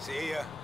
See ya.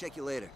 Check you later.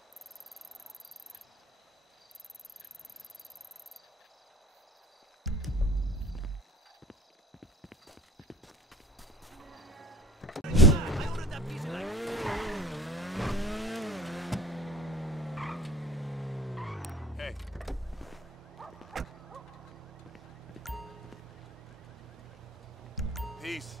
Peace.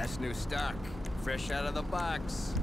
That's new stock. Fresh out of the box.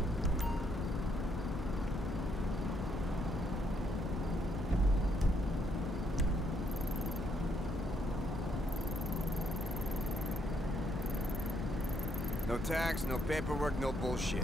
No tax, no paperwork, no bullshit.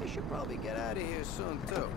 I should probably get out of here soon, too.